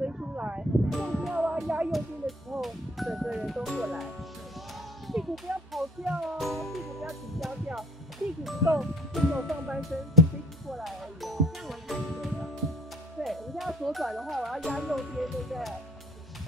伸出来，动跳啊，压右边的时候，整个人都过来。屁股不要跑掉哦，屁股不要起跳跳，屁股不动，只有上半身飞过来而已哦。这样我才学的。对，我们现在左转的话，我要压右边，对不对？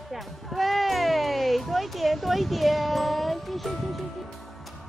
这样。对，多一点，多一点，继续，继续，继续。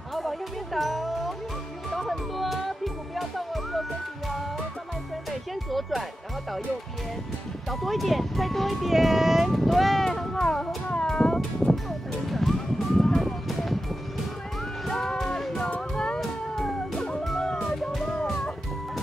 好往右边倒，倒先左转，然后倒右边，倒多一点，再多一点，对，很好，很好。后等转，在右边。有了，有了，有了。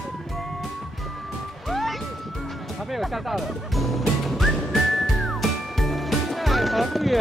这边。他被我吓到了。哎，跑不远。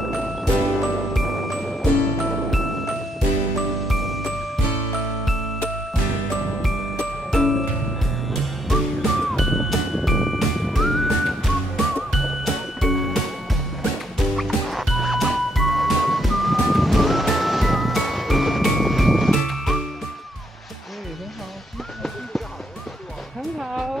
你好。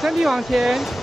身体往前。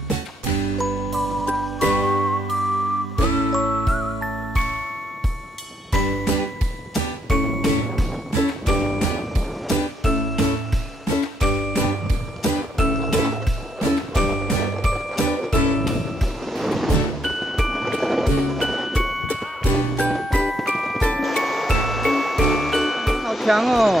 强哦！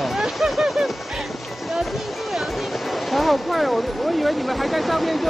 有进步，有进步。跑好快哦，我我以为你们还在上面就。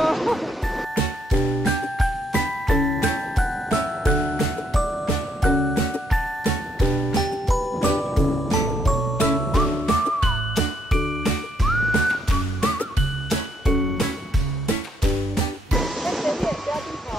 在前面，不要低头。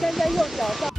站在右脚上。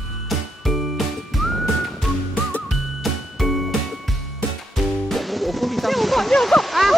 六块，六块啊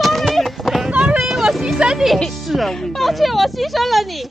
！Sorry，Sorry，我牺牲你。是啊，抱歉，我牺牲了你。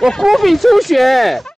我孤笔出血。